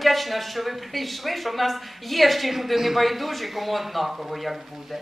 вдячна, що ви прийшли, що в нас є ще люди небайдужі, кому однаково як буде.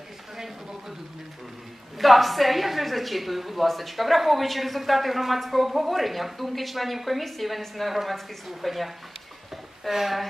Так, все, я вже зачитую, будь ласка. Враховуючи результати громадського обговорення, думки членів комісії, винесені на громадські слухання, е,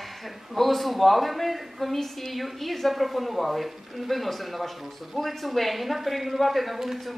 голосували ми комісією і запропонували, виносимо на ваш розсуд, вулицю Леніна перейменувати на вулицю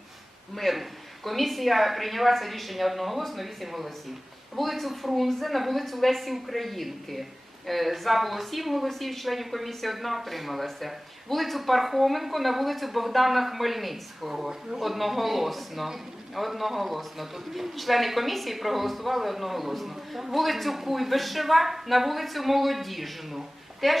Миру. Комісія прийняла це рішення одноголосно, 8 голосів. Вулицю Фрунзе на вулицю Лесі Українки. Е, За було 7 голосів, членів комісії одна отрималася. Вулицю Пархоменко на вулицю Богдана Хмельницького. Одноголосно. Одноголосно. Тут члени комісії проголосували одноголосно. Вулицю Куйбишева на вулицю Молодіжну. Теж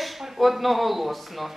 одноголосно.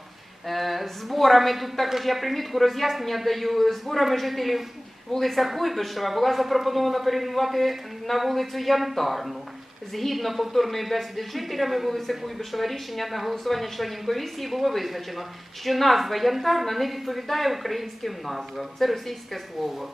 Е, Зборами, тут також я примітку роз'яснення даю, зборами жителів вулиця Куйбишева була запропонована перейменувати на вулицю Янтарну. Згідно повторної бесіди з жителями вулиці Куйбишева рішення на голосування членів комісії було визначено, що назва Янтарна не відповідає українським назвам. Це російське слово.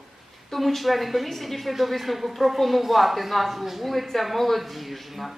Тому члени комісії дійшли до висновку пропонувати назву вулиця Молодіжна.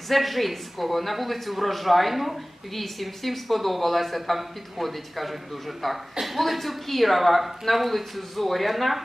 Дзержинського на вулицю Врожайну 8. Всім сподобалося, там підходить, кажуть дуже так. Вулицю Кірова на вулицю Зоряна.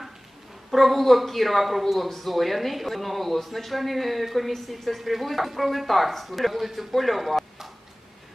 Провулок Кірова, провулок Зоряний. Одноголосно члени е, комісії це сприяли. Вулицю Пролетарську, вулицю Польова.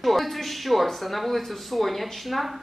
Вулицю Щорса на вулицю Сонячна.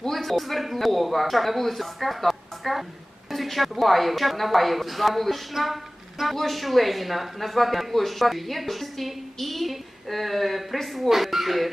Вулицю Свердлова на вулицю Скатаска. Вулицю Чапаєва на Ваєва за вулична. На площу Леніна назвати площу єдності і е, присвоїти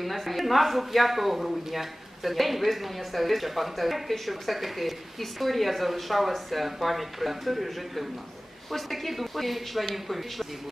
у нас є назву 5 грудня. Це день визнання селища Пантелейки, щоб все-таки історія залишалася, пам'ять про історію жити у нас. Ось такі думки членів комісії.